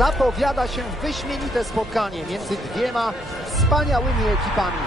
Zapowiada się wyśmienite spotkanie między dwiema wspaniałymi ekipami.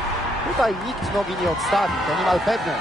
Tutaj nikt nogi nie odstawi, to niemal pewne.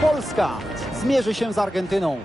Polska zmierzy się z Argentyną.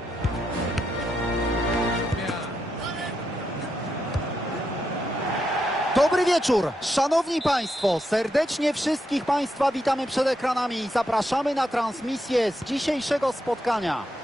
Dobry wieczór, szanowni państwo, serdecznie wszystkich państwa witamy przed ekranami i zapraszamy na transmisję z dzisiejszego spotkania.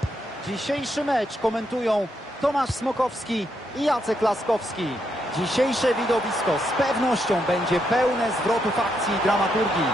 Dzisiejszy mecz komentują Tomasz Smokowski i Jacek Laskowski. Dzisiejsze widowisko z pewnością będzie pełne zwrotów akcji i dramaturgii.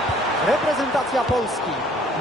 Reprezentacja Polski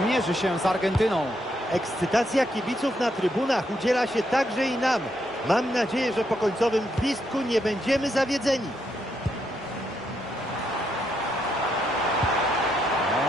mierzy się z Argentyną. Ekscytacja kibiców na trybunach udziela się także i nam. Mam nadzieję, że po końcowym gwizdku nie będziemy zawiedzeni.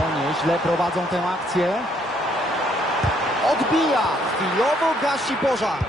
No, nieźle prowadzą tę akcję. Odbija, chwilowo gasi pożar.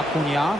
Akunia.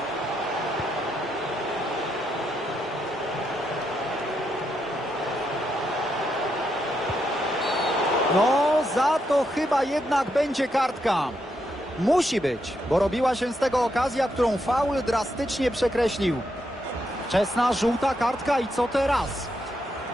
No, za to chyba jednak będzie kartka. Musi być, bo robiła się z tego okazja, którą faul drastycznie przekreślił. Wczesna żółta kartka i co teraz?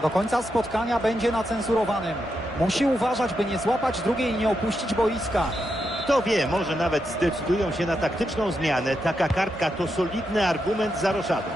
Do końca spotkania będzie na cenzurowanym. Musi uważać, by nie złapać drugiej i nie opuścić boiska. Kto wie, może nawet zdecydują się na taktyczną zmianę. Taka kartka to solidny argument za roszadą.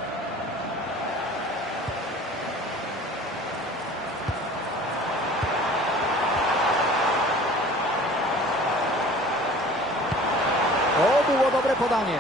To było dobre podanie.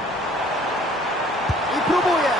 I próbuje.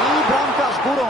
I bramkarz górą.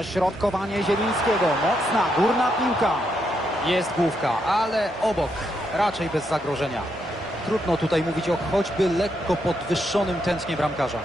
Dośrodkowanie Zielińskiego. Mocna, górna piłka. Jest główka, ale obok. Raczej bez zagrożenia. Trudno tutaj mówić o choćby lekko podwyższonym tętnie bramkarza.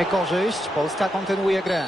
Mamy korzyść. Polska kontynuuje grę.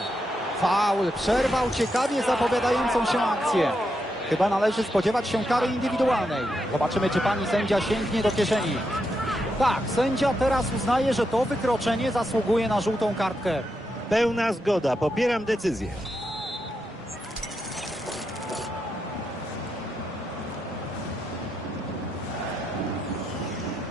Faul przerwał ciekawie zapowiadającą się akcję. Chyba należy spodziewać się kary indywidualnej. Zobaczymy, czy pani sędzia sięgnie do kieszeni. Tak, sędzia teraz uznaje, że to wykroczenie zasługuje na żółtą kartkę. Pełna zgoda, popieram decyzję.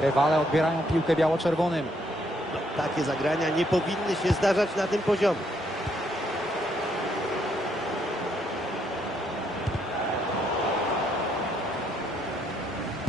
Rywale odbierają piłkę biało-czerwonym. No, takie zagrania nie powinny się zdarzać na tym poziomie.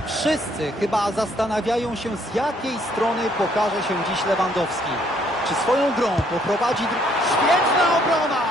Wszyscy chyba zastanawiają się, z jakiej strony pokaże się dziś Lewandowski. Czy swoją grą poprowadzi... Świetna obrona!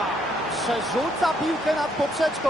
Przerzuca piłkę nad poprzeczką.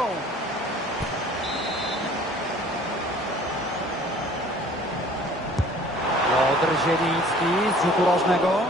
Piotr Zieliński z rzutu rożnego.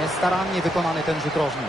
Niestarannie wykonany ten rzut rożny.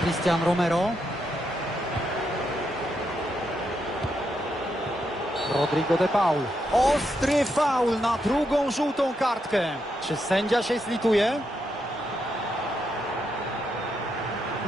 Cristian Romero. Rodrigo de Paul. Ostry faul na drugą żółtą kartkę. Czy sędzia się slituje?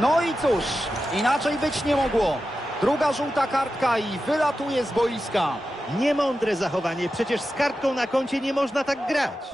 No i cóż, inaczej być nie mogło. Druga żółta kartka i wylatuje z boiska. Niemądre zachowanie, przecież z kartką na koncie nie można tak grać.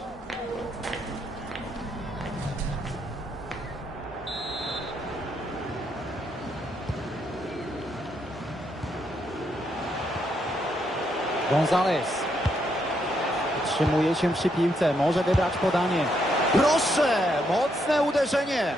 Gonzalez. Trzymuje się przy piłce, może wybrać podanie. Proszę, mocne uderzenie.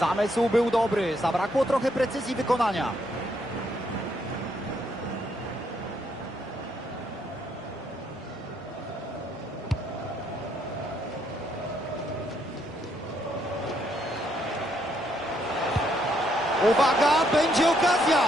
Zamysł był dobry, zabrakło trochę precyzji wykonania. Uwaga, będzie okazja!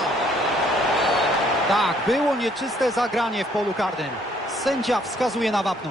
Tak, było nieczyste zagranie w polu karnym. Sędzia wskazuje na wapno.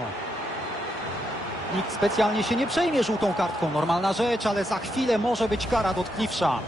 Nikt specjalnie się nie przejmie żółtą kartką. Normalna rzecz, ale za chwilę może być kara dotkliwsza.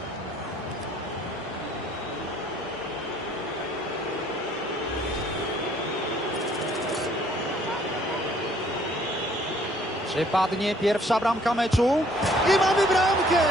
Przypadnie pierwsza bramka meczu i mamy bramkę!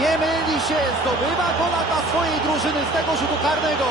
Nie myli się, zdobywa gola dla swojej drużyny z tego rzutu karnego.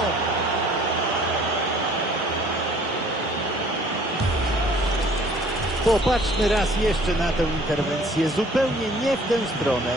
Popatrzmy raz jeszcze na tę interwencję. Zupełnie nie w tę stronę.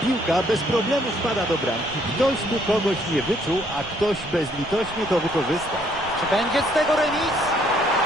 Piłka bez problemu wpada do bramki. Ktoś tu kogoś nie wyczuł, a ktoś bezlitośnie to wykorzystał. Czy będzie z tego remis?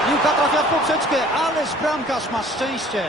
Piłka trafia w poprzeczkę, ależ bramkarz ma szczęście.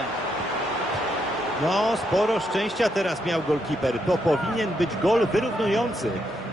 No, sporo szczęścia teraz miał golkiper. To powinien być gol wyrównujący.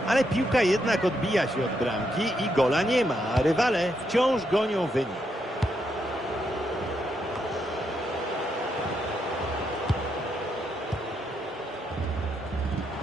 Ale piłka jednak odbija się od bramki i gola nie ma, a rywale wciąż gonią wynik.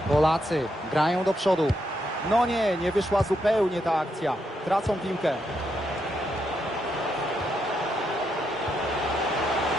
Polacy grają do przodu. No nie, nie wyszła zupełnie ta akcja. Tracą piłkę.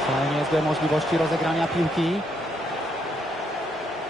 Są niezłe możliwości rozegrania piłki.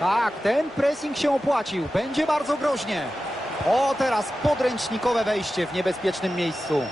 Tak, ten pressing się opłacił. Będzie bardzo groźnie. O, teraz podręcznikowe wejście w niebezpiecznym miejscu.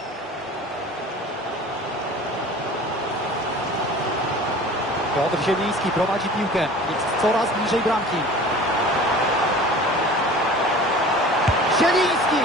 Piotr Zieliński prowadzi piłkę. Jest coraz bliżej bramki. Zieliński!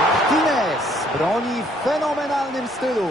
Martinez broni w fenomenalnym stylu.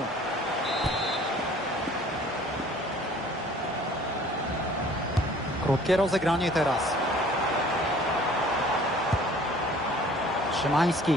Krótkie rozegranie teraz. Szymański.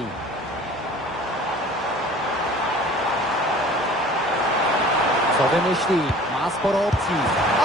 Co wymyśli? Ma sporo opcji.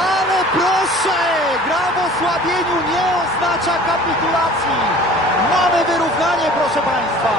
Ale proszę! Gra w osłabieniu nie oznacza kapitulacji. Mamy wyrównanie, proszę Państwa.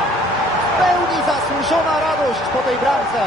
W pełni zasłużona radość po tej bramce.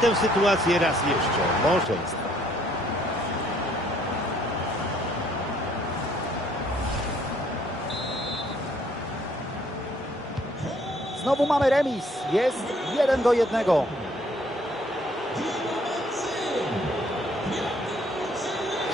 Tę sytuację raz jeszcze. Może. Znowu mamy remis. Jest 1 do 1.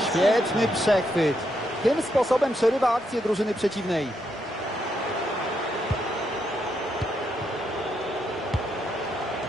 Świetny przechwyt. Tym sposobem przerywa akcję drużyny przeciwnej.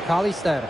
Kalister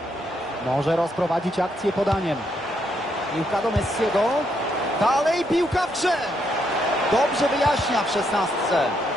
może rozprowadzić akcję podaniem. Piłka do Messiego. Dalej piłka w grze. Dobrze wyjaśnia w szesnastce.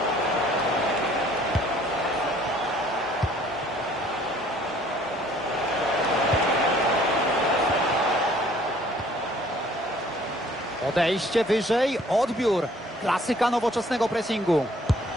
Odejście wyżej, odbiór. Klasyka nowoczesnego pressingu.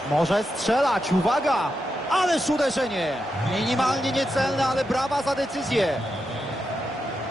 Może strzelać, uwaga! Ależ uderzenie! Minimalnie niecelne, ale brawa za decyzję.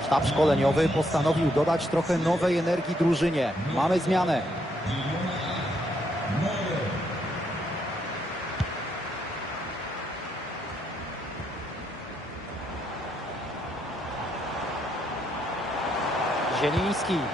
Sztab szkoleniowy postanowił dodać trochę nowej energii drużynie. Mamy zmianę.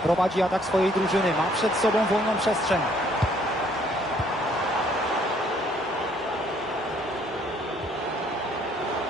Prowadzi atak swojej drużyny. Ma przed sobą wolną przestrzeń.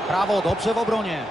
Prawo, dobrze w obronie.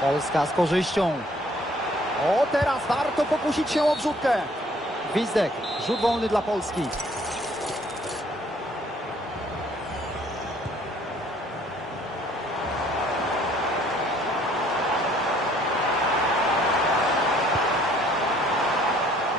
Polska z korzyścią. O, teraz warto pokusić się o wrzutkę. Gwizdek, rzut wolny dla Polski.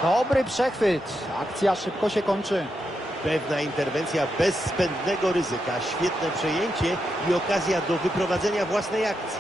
Dobry przechwyt. Akcja szybko się kończy. Pewna interwencja bez zbędnego ryzyka. Świetne przejęcie i okazja do wyprowadzenia własnej akcji.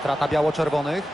Strata biało-czerwonych.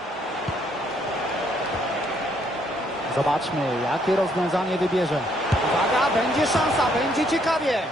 Zobaczmy, jakie rozwiązanie wybierze. Uwaga, będzie szansa, będzie ciekawie.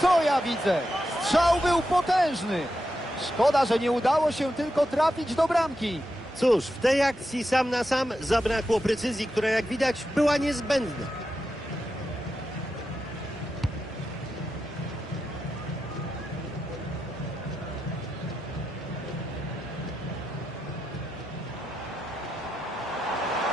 Co ja widzę? Strzał był potężny. Szkoda, że nie udało się tylko trafić do bramki. Cóż, w tej akcji sam na sam zabrakło precyzji, która jak widać była niezbędna.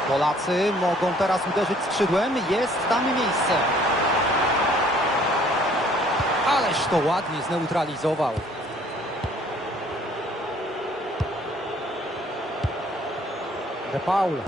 Polacy mogą teraz uderzyć skrzydłem. Jest tam miejsce. Ależ to ładnie zneutralizował. De Paul.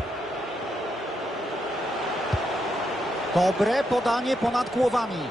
Dobre podanie ponad głowami.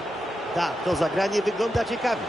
Tak, to zagranie wygląda ciekawie.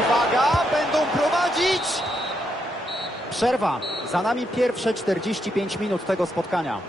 Uwaga, będą prowadzić! Przerwa. Za nami pierwsze 45 minut tego spotkania.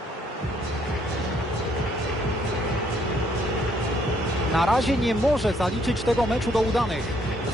Na razie nie może zaliczyć tego meczu do udanych.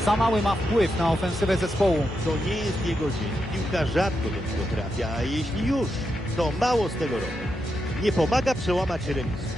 Za mały ma wpływ na ofensywę zespołu. To nie jest jego dzień. Piłka rzadko do niego trafia, a jeśli już, to mało z tego robi. Nie pomaga przełamać remisu.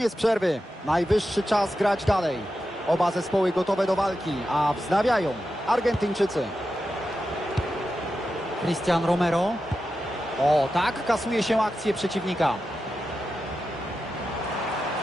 Koniec przerwy. Najwyższy czas grać dalej. Oba zespoły gotowe do walki, a wznawiają Argentyńczycy. Cristian Romero. O, tak kasuje się akcję przeciwnika.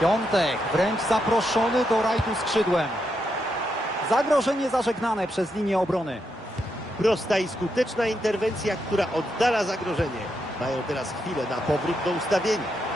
Piątek wręcz zaproszony do rajdu skrzydłem. Zagrożenie zażegnane przez linię obrony. Prosta i skuteczna interwencja, która oddala zagrożenie. Mają teraz chwilę na powrót do ustawienia.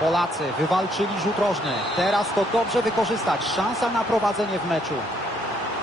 Polacy wywalczyli rzut rożny. Teraz to dobrze wykorzystać. Szansa na prowadzenie w meczu.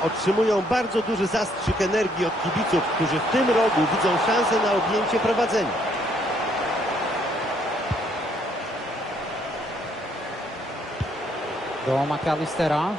Otrzymują bardzo duży zastrzyk energii od kibiców, którzy w tym rogu widzą szansę na objęcie prowadzenia. Do McAllistera.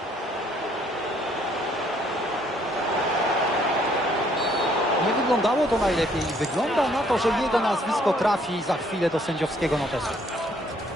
Nie wyglądało to najlepiej. Wygląda na to, że jego nazwisko trafi za chwilę do sędziowskiego notesu.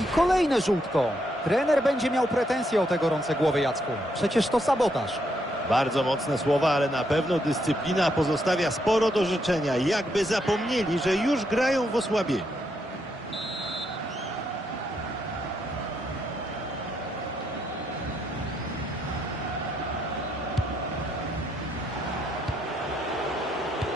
I kolejne żółtko. Trener będzie miał pretensje o te gorące głowy, Jacku. Przecież to sabotaż. Bardzo mocne słowa, ale na pewno dyscyplina pozostawia sporo do życzenia. Jakby zapomnieli, że już grają w osłabieniu.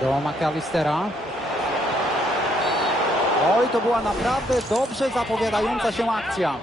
Do McAllistera. Oj, to była naprawdę dobrze zapowiadająca się akcja.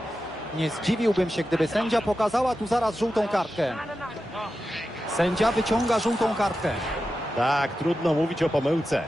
Nie zdziwiłbym się, gdyby sędzia pokazała tu zaraz żółtą kartkę. Sędzia wyciąga żółtą kartkę. Tak, trudno mówić o pomyłce.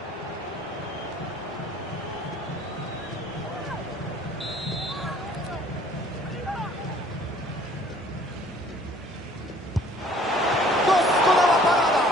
Doskonała parada!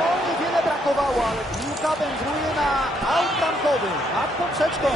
No, niewiele brakowało, ale piłka wędruje na aut bramkowy, nad poprzeczką.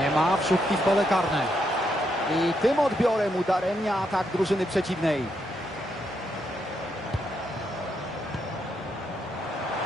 Nie ma wrzutki w pole karne. I tym odbiorem udaremnia atak drużyny przeciwnej.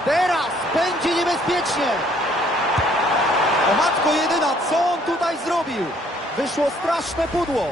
Teraz będzie niebezpiecznie! O matko jedyna, co on tutaj zrobił? Wyszło straszne pudło.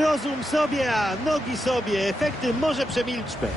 Rozum sobie, a nogi sobie. Efekty może przemilczmy.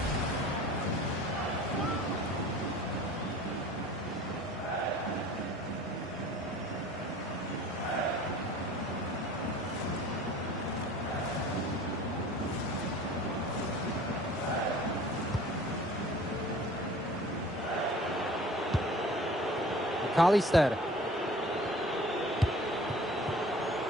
Kalister.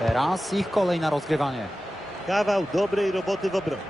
Teraz ich kolej na rozgrywanie. Kawał dobrej roboty w obronie.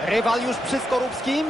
Rywal już przy Skorupskim.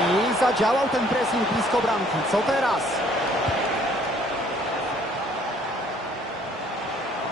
I zadziałał ten pressing blisko bramki. Co teraz?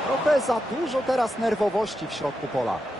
Trochę za dużo teraz nerwowości w środku pola.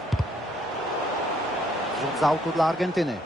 Rzut z autu dla Argentyny.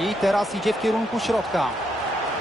I teraz idzie w kierunku środka.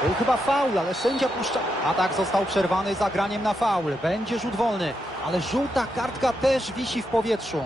Był chyba faul, ale sędzia puszcza. Atak został przerwany zagraniem na faul. Będzie rzut wolny, ale żółta kartka też wisi w powietrzu.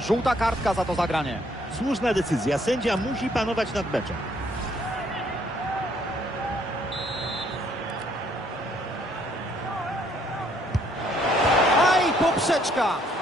Żółta kartka za to zagranie. Słuszna decyzja. Sędzia musi panować nad meczem.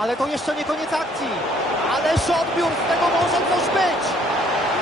ale to jeszcze nie koniec akcji. Ależ odbiór, z tego może coś być.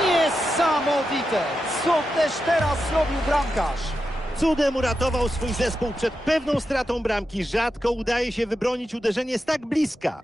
Niesamowite, co też teraz zrobił bramkarz. Cudem uratował swój zespół przed pewną stratą bramki. Rzadko udaje się wybronić uderzenie z tak bliska.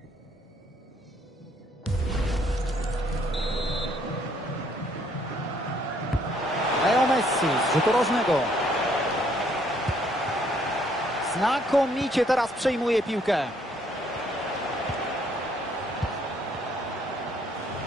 Leo Messi z rzutu rożnego. Znakomicie teraz przejmuje piłkę.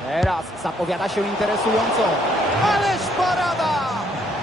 Teraz zapowiada się interesująco. Ależ parada!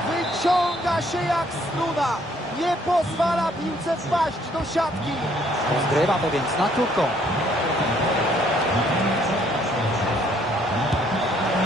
Wyciąga się jak struna. Nie pozwala piłce wpaść do siatki. Rozgrywa to więc na krótko.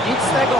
Nic z tego.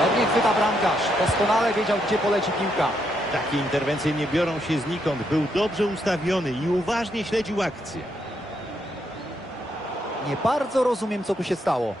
Pewnie chwyta bramkarz. Doskonale wiedział, gdzie poleci piłka. Takie interwencje nie biorą się znikąd. Był dobrze ustawiony i uważnie śledził akcję. Nie bardzo rozumiem, co tu się stało.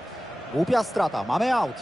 Głupia strata. Mamy aut.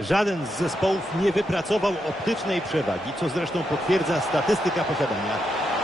Żaden z zespołów nie wypracował optycznej przewagi, co zresztą potwierdza statystyka posiadania.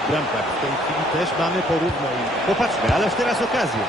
W bramkach w tej chwili też mamy porówno i popatrzmy, ależ teraz okazję.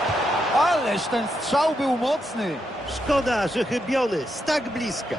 Ależ ten strzał był mocny. Szkoda, że chybiony z tak bliska.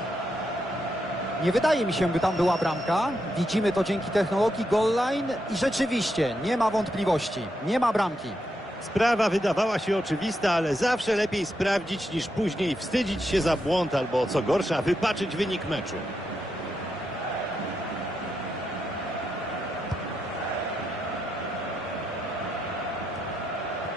Nie wydaje mi się, by tam była bramka. Widzimy to dzięki technologii goal line i rzeczywiście nie ma wątpliwości. Nie ma bramki. Sprawa wydawała się oczywista, ale zawsze lepiej sprawdzić niż później wstydzić się za błąd albo co gorsza wypaczyć wynik meczu.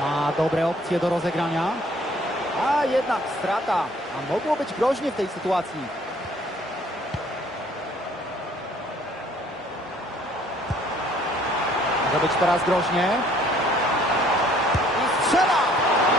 Ma dobre opcje do rozegrania. A jednak strata. A mogło być groźnie w tej sytuacji. Może być teraz groźnie. I strzela!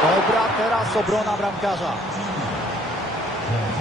Dobra teraz obrona bramkarza.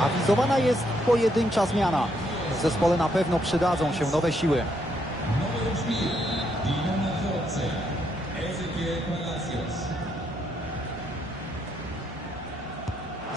Awizowana jest pojedyncza zmiana. W zespole na pewno przydadzą się nowe siły.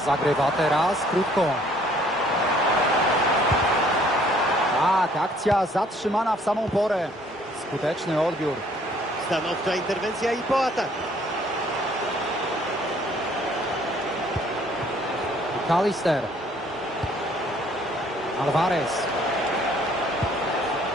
Zagrywa teraz krótko. Tak, akcja zatrzymana w samą porę. Skuteczny odbiór. Stanowcza interwencja i po ataku. Kalister. Alvarez.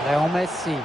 Leo Messi.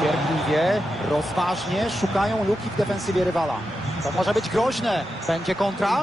Cierpliwie, rozważnie szukają luki w defensywie rywala. To może być groźne. Będzie kontra.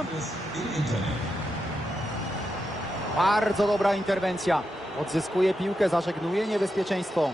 Bardzo dobra interwencja. Odzyskuje piłkę, zażegnuje niebezpieczeństwo.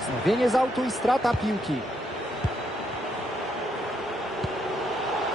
Wznowienie z autu i strata piłki.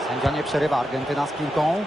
Sędzia nie przerywa Argentyna z piłką.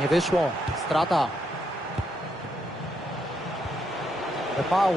Nie wyszło. Strata. De Paul.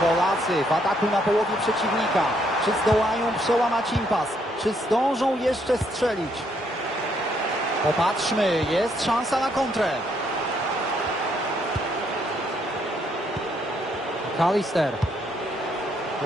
Polacy w ataku na połowie przeciwnika. Czy zdołają przełamać impas? Czy zdążą jeszcze strzelić? Popatrzmy, jest szansa na kontrę. Kalister.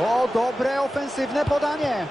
O, dobre ofensywne podanie.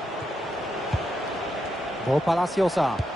Do Palaciosa.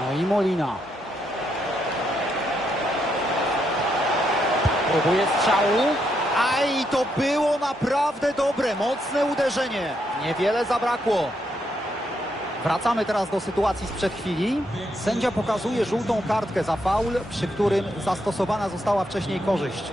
No i Molina. Próbuje strzału. Aj, to było naprawdę dobre, mocne uderzenie. Niewiele zabrakło. Wracamy teraz do sytuacji sprzed chwili. Sędzia pokazuje żółtą kartkę za faul, przy którym zastosowana została wcześniej korzyść.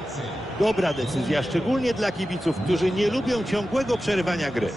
Dobra decyzja, szczególnie dla kibiców, którzy nie lubią ciągłego przerywania gry.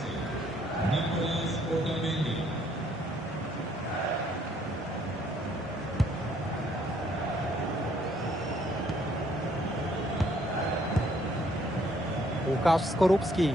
Łukasz Skorupski.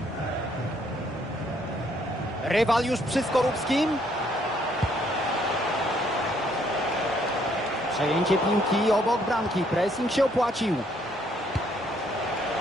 Rywal już przy Skorupskim. Przejęcie piłki obok bramki. Pressing się opłacił.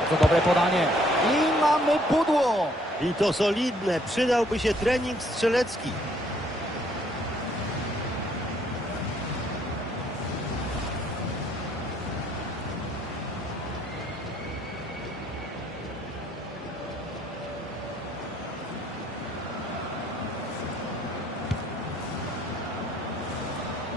Bardzo dobre podanie. I mamy pudło. I to solidne, przydałby się trening strzelecki.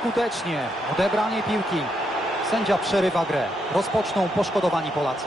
Skutecznie. Odebranie piłki. Sędzia przerywa grę. Rozpoczną poszkodowani Polacy.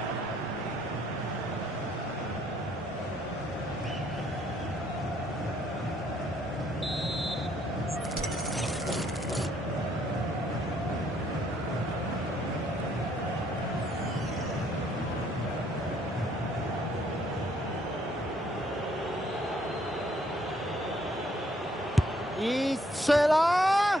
I strzela!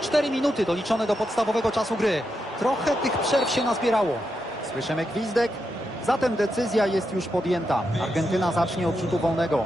Cztery minuty doliczone do podstawowego czasu gry. Trochę tych przerw się nazbierało. Słyszymy gwizdek, zatem decyzja jest już podjęta. Argentyna zacznie od rzutu wolnego.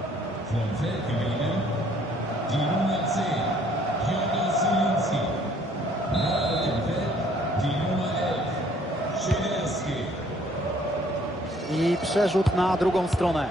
I przerzut na drugą stronę.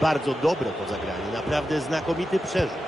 Bardzo dobre to zagranie, naprawdę znakomity przerzut.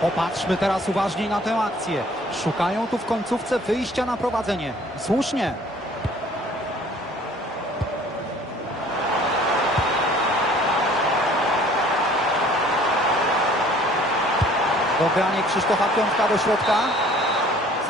Popatrzmy teraz uważniej na tę akcję. Szukają tu w końcówce wyjścia na prowadzenie. Słusznie. Dogranie Krzysztofa Piątka do środka.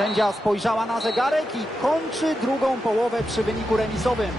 Sędzia spojrzała na zegarek i kończy drugą połowę przy wyniku remisowym.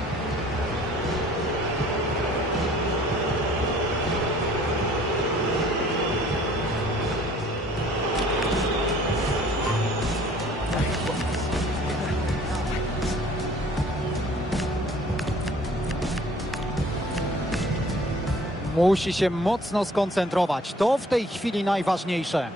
Musi się mocno skoncentrować. To w tej chwili najważniejsze.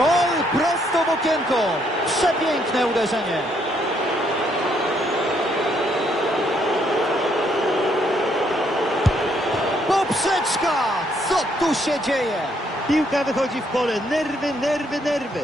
Gol prosto w okienko. Przepiękne uderzenie. Poprzeczka! Co tu się dzieje? Piłka wychodzi w pole, nerwy, nerwy, nerwy.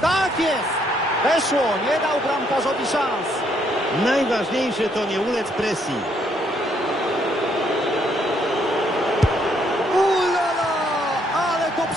Tak jest! Weszło, nie dał bramkarzowi szans. Najważniejsze to nie ulec presji.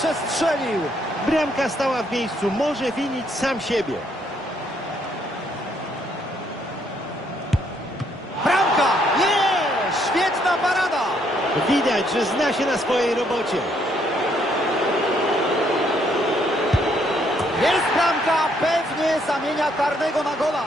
Przestrzelił! Bramka stała w miejscu, może winić sam siebie. Bramka! Nie! Świetna parada! Widać, że zna się na swojej robocie. Jest bramka! Pewnie zamienia karnego na gola.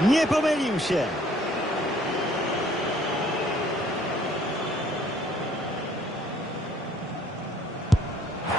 Nie pomylił się.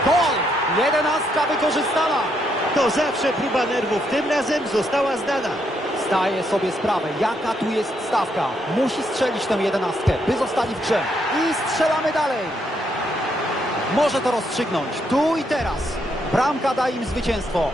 Gol! Jedenastka wykorzystana. To zawsze próba nerwów, tym razem została zdana. Zdaje sobie sprawę, jaka tu jest stawka. Musi strzelić tę jedenastkę, by zostali w grze. I strzelamy dalej. Może to rozstrzygnąć. Tu i teraz. Bramka da im zwycięstwo.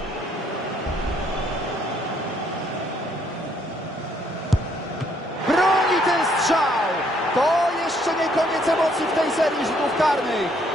Broni ten strzał. To jeszcze nie koniec emocji w tej serii rzutów karnych.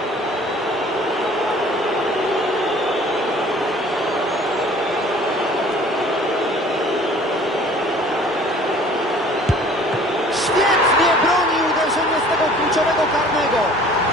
Świetnie broni uderzenie z tego kluczowego karnego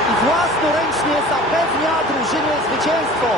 i własnoręcznie zapewnia drużynie zwycięstwo.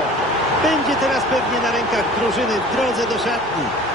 Będzie teraz pewnie na rękach drużyny w drodze do szatni.